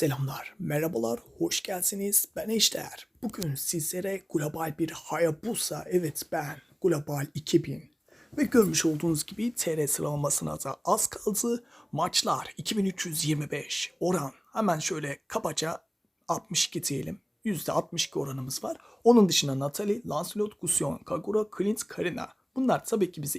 Selamlar, merhabalar, hoş geldiniz. Ben Ejder. Bugün sizlere global bir Hayabusa, evet ben, Global 2000. Ve görmüş olduğunuz gibi TR sıralamasına da az kaldı. Maçlar 2325. Oran hemen şöyle kabaca 62 diyelim. %62 oranımız var. Onun dışında Natalie, Lancelot, Gusion, Kagura, Clint, Karina. Bunlar tabii ki bizi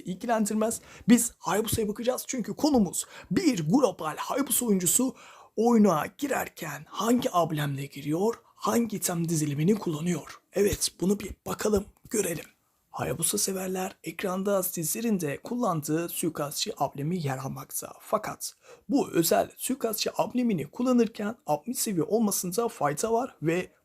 ilgilendirmez. Biz Hayabusa'ya bakacağız çünkü konumuz bir global Hayabusa oyuncusu oyuna girerken hangi amblemle giriyor, hangi item dizilimini kullanıyor. Evet bunu bir bakalım, görelim. Hayabusa severler ekranda sizlerin kullandığı suikastçı ablemi yer almakta. Fakat bu özel suikastçı ablemini kullanırken 60 seviye olmasında fayda var ve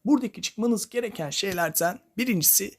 buradaki çıkmanız gereken şeylerden birincisi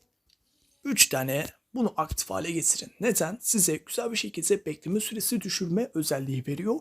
3 tane bunu aktif hale getirin. Neden? Size güzel bir şekilde bekleme süresi düşürme özelliği veriyor.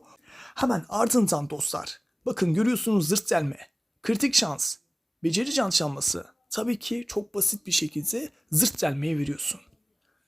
Hemen ardından dostlar. Bakın görüyorsunuz zırt delme. Kritik şans. Beceri can çalması. Tabii ki çok basit bir şekilde zırt delmeyi veriyorsun.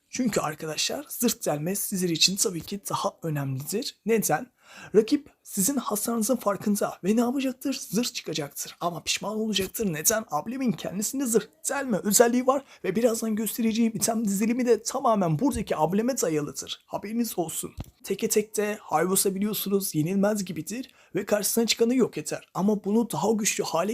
Çünkü arkadaşlar zırt delme sizler için tabii ki daha önemlidir. Neden? Rakip sizin hasarınızın farkında ve ne yapacaktır? Zırh çıkacaktır. Ama pişman olacaktır. Neden? Ablemin kendisinde zırh delme özelliği var ve birazdan göstereceğim item dizilimi de tamamen buradaki ableme dayalıdır. Haberiniz olsun. Teke tekte Hayabusa biliyorsunuz yenilmez gibidir ve karşısına çıkanı yok eder. Ama bunu daha güçlü hale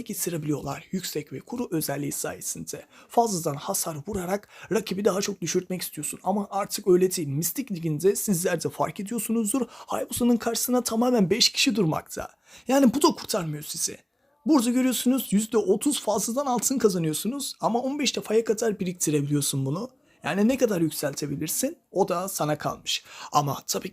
getirebiliyorlar yüksek ve kuru özelliği sayesinde. Fazladan hasar vurarak rakibi daha çok düşürtmek istiyorsun. Ama artık öyle değil. Mistik Ligi'nde sizler de fark ediyorsunuzdur. Hayabusa'nın karşısına tamamen 5 kişi durmakta. Yani bu da kurtarmıyor sizi. Burada görüyorsunuz %30 fazladan altın kazanıyorsunuz ama 15 defaya kadar biriktirebiliyorsun bunu. Yani ne kadar yükseltebilirsin o da sana kalmış. Ama tabii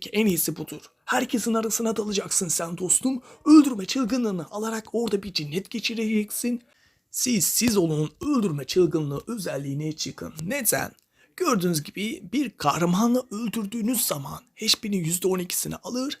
ki en iyisi budur. Herkesin arasına dalacaksın sen dostum. Öldürme çılgınlığını alarak orada bir cinnet geçireceksin. Siz siz olun öldürme çılgınlığı özelliğine çıkın. Neden? Gördüğünüz gibi bir kahramanı öldürdüğünüz zaman HP'nin %12'sini alır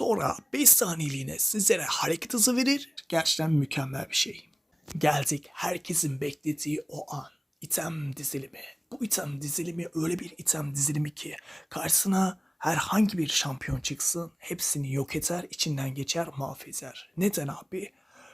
Sonra 5 saniyeliğine sizlere hareket hızı verir. Gerçekten mükemmel bir şey. Geldik herkesin beklediği o an. İtem dizilimi. Bu item dizilimi öyle bir item dizilimi ki karşısına herhangi bir şampiyon çıksın hepsini yok eder, içinden geçer, mahveder. Neden abi?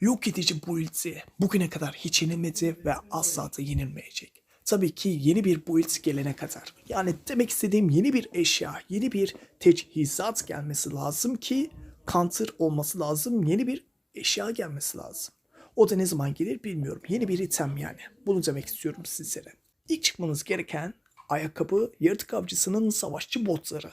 Yok edici bu ulti bugüne kadar hiç yenilmedi ve asla da yenilmeyecek. Tabii ki yeni bir build gelene kadar. Yani demek istediğim yeni bir eşya, yeni bir teçhizat gelmesi lazım ki counter olması lazım. Yeni bir eşya gelmesi lazım. O da ne zaman gelir bilmiyorum. Yeni bir item yani. Bunu demek istiyorum sizlere. İlk çıkmanız gereken ayakkabı yaratık avcısının savaşçı botları.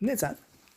Neden?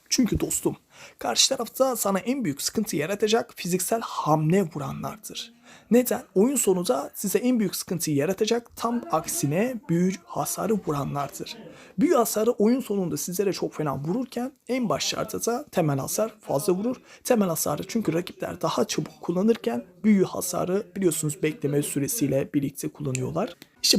Çünkü dostum, karşı tarafta sana en büyük sıkıntı yaratacak fiziksel hamle vuranlardır. Neden? Oyun sonunda size en büyük sıkıntıyı yaratacak tam aksine büyü hasarı vuranlardır. Büyü hasarı oyun sonunda sizlere çok fena vururken en başlarda da temel hasar fazla vurur. Temel hasarı çünkü rakipler daha çabuk kullanırken büyü hasarı biliyorsunuz bekleme süresiyle birlikte kullanıyorlar. İşte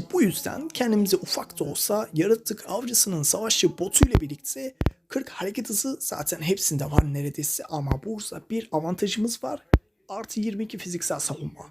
bu yüzden kendimize ufak da olsa yaratık avcısının savaşçı botuyla birlikte 40 hareket hızı zaten hepsinde var neredeyse ama burada bir avantajımız var. Artı 22 fiziksel savunma.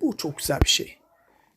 Bu çok güzel bir şey.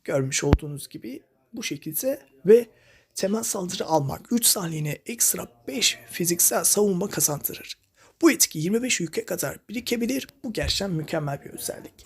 Görmüş olduğunuz gibi bu şekilde ve temel saldırı almak 3 saniyene ekstra 5 fiziksel savunma kazandırır. Bu etki 25 yüke kadar birikebilir. Bu gerçekten mükemmel bir özellik.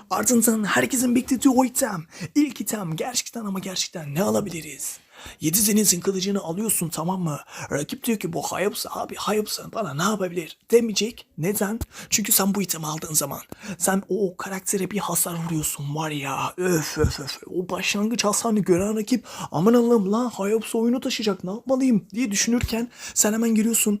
Ardından herkesin beklediği o item. İlk item gerçekten ama gerçekten ne alabiliriz? Yedi denizin kılıcını alıyorsun tamam mı? Rakip diyor ki bu Hayabusa abi Hayabusa bana ne yapabilir demeyecek. Neden? Çünkü sen bu itemi aldığın zaman sen o karaktere bir hasar vuruyorsun var ya öf öf öf. O başlangıç hasarını gören rakip aman Allah'ım lan Hayabusa oyunu taşıyacak ne yapmalıyım diye düşünürken sen hemen giriyorsun.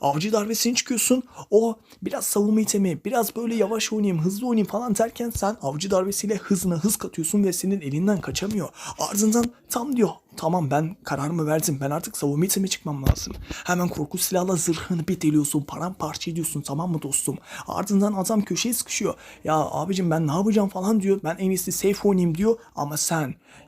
Avcı darbesini çıkıyorsun. O biraz savunma itemi biraz böyle yavaş oynayayım hızlı oynayayım falan derken sen avcı darbesiyle hızına hız katıyorsun ve senin elinden kaçamıyor. Ardından tam diyor tamam ben kararımı verdim. Ben artık savunma itemi çıkmam lazım. Hemen korku silahla zırhını bir deliyorsun. Paramparça ediyorsun tamam mı dostum? Ardından adam köşeye sıkışıyor. Ya abicim ben ne yapacağım falan diyor. Ben en iyisi safe oynayayım diyor. Ama sen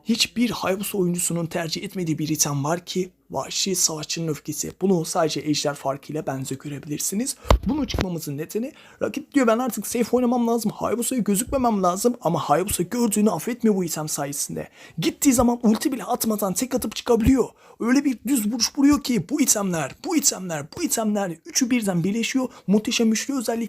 hiçbir Hayabusa oyuncusunun tercih etmediği bir item var ki Vahşi savaşçının öfkesi. Bunu sadece ejder farkıyla benze görebilirsiniz. Bunu çıkmamızın nedeni rakip diyor ben artık safe oynamam lazım. Hayabusa'ya gözükmemem lazım. Ama Hayabusa gördüğünü affetmiyor bu item sayesinde. Gittiği zaman ulti bile atmadan tek atıp çıkabiliyor. Öyle bir düz vuruş vuruyor ki bu itemler, bu itemler, bu itemler üçü birden birleşiyor. Muhteşem üçlü özelliği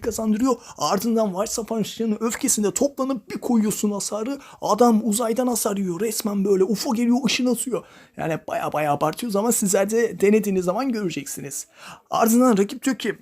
kazandırıyor. Ardından White Savaşçının öfkesinde toplanıp bir koyuyorsun hasarı. Adam uzaydan hasar yiyor. Resmen böyle UFO geliyor ışın atıyor. Yani baya baya abartıyoruz ama sizler de denediğiniz zaman göreceksiniz. Ardından rakip diyor ki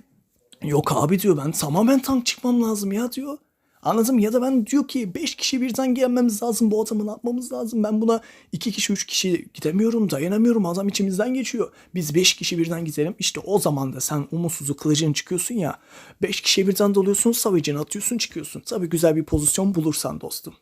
Yok abi diyor ben tamamen tank çıkmam lazım ya diyor. Anladım ya da ben diyor ki 5 kişi birden gelmemiz lazım bu adamı ne yapmamız lazım. Ben buna 2 kişi 3 kişi gidemiyorum dayanamıyorum adam içimizden geçiyor. Biz 5 kişi birden gidelim işte o zaman da sen umutsuzu kılıcını çıkıyorsun ya. 5 kişi birden doluyorsun savicini atıyorsun çıkıyorsun. Tabi güzel bir pozisyon bulursan dostum.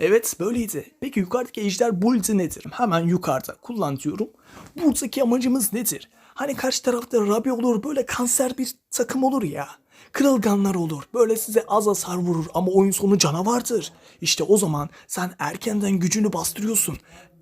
Evet böyleydi. Peki yukarıdaki ejder build'i nedir? Hemen yukarıda kullan diyorum. Buradaki amacımız nedir? Hani karşı tarafta Rabi olur böyle kanser bir takım olur ya. Kırılganlar olur. Böyle size az hasar vurur ama oyun sonu canavardır. İşte o zaman sen erkenden gücünü bastırıyorsun.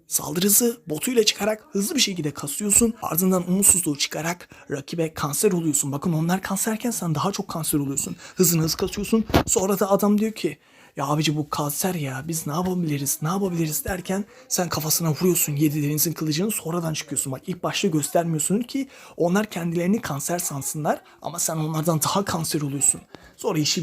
Saldırı hızı botuyla çıkarak hızlı bir şekilde kasıyorsun. Ardından umutsuzluğu çıkarak rakibe kanser oluyorsun. Bakın onlar kanserken sen daha çok kanser oluyorsun. Hızını hız kasıyorsun. Sonra da adam diyor ki ya abici bu kanser ya biz ne yapabiliriz ne yapabiliriz derken sen kafasına vuruyorsun yedi denizin kılıcını sonradan çıkıyorsun. Bak ilk başta göstermiyorsun ki onlar kendilerini kanser sansınlar ama sen onlardan daha kanser oluyorsun. Sonra işi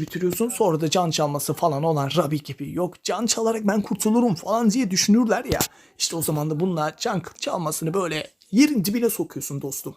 bitiriyorsun sonra da can çalması falan olan Rabi gibi yok can çalarak ben kurtulurum falan diye düşünürler ya. İşte o zaman da bununla can çalmasını böyle yerin dibine sokuyorsun dostum.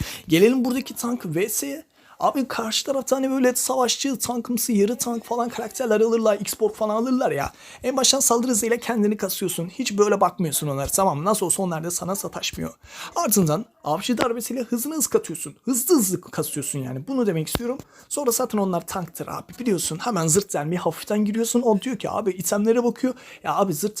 Gelelim buradaki tank vs'ye. Abi karşı tarafta hani böyle savaşçı, tankımsı, yarı tank falan karakterler alırlar, export falan alırlar ya. En baştan saldırı hızıyla kendini kasıyorsun. Hiç böyle bakmıyorsun onlara. Tamam nasıl olsa onlar da sana sataşmıyor. Ardından avcı darbesiyle hızını hız katıyorsun. Hızlı hızlı kasıyorsun yani. Bunu demek istiyorum. Sonra zaten onlar tanktır abi. Biliyorsun hemen zırt delmeye hafiften giriyorsun. O diyor ki abi itemlere bakıyor. Ya abi zırt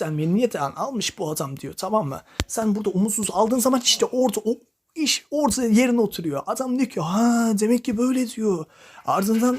delmeyi niye almış bu adam diyor. Tamam mı? Sen burada umutsuz aldığın zaman işte orada o İş orada yerine oturuyor. Adam diyor ki ha demek ki böyle diyor. Ardından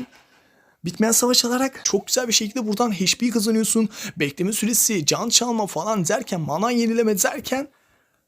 bitmeyen savaş alarak çok güzel bir şekilde buradan HP kazanıyorsun. Bekleme süresi, can çalma falan derken, mana yenileme derken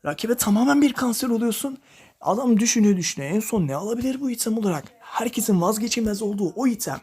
rakibe tamamen bir kanser oluyorsun. Adam düşünüyor düşünüyor en son ne alabilir bu item olarak? Herkesin vazgeçilmez olduğu o item.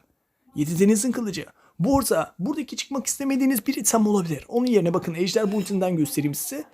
Yedi denizin kılıcı. Bu arada buradaki çıkmak istemediğiniz bir item olabilir. Onun yerine bakın Ejder Bulletin'den göstereyim size.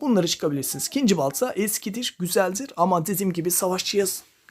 Bunları çıkabilirsiniz. İkinci balta eskidir, güzeldir ama dediğim gibi savaşçıya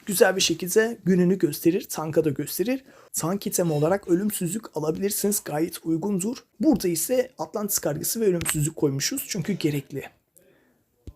güzel bir şekilde gününü gösterir, tanka da gösterir. Tank itemi olarak ölümsüzlük alabilirsiniz. Gayet uygundur. Burada ise Atlantis kargısı ve ölümsüzlük koymuşuz çünkü gerekli.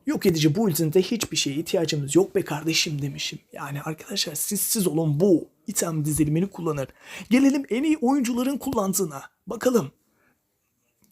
Yok edici bu ultinde hiçbir şeye ihtiyacımız yok be kardeşim demişim. Yani arkadaşlar siz siz olun bu item dizilimini kullanır. Gelelim en iyi oyuncuların kullandığına. Bakalım.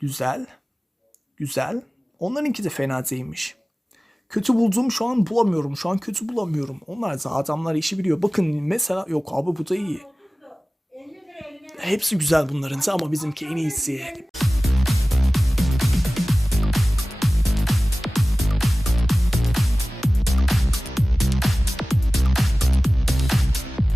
Güzel. Güzel. Onlarınki de fena değilmiş. Kötü bulduğum şu an bulamıyorum. Şu an kötü bulamıyorum. Onlar da adamlar işi biliyor. Bakın mesela yok abi bu da iyi. Hepsi güzel bunların ama bizimki en iyisi.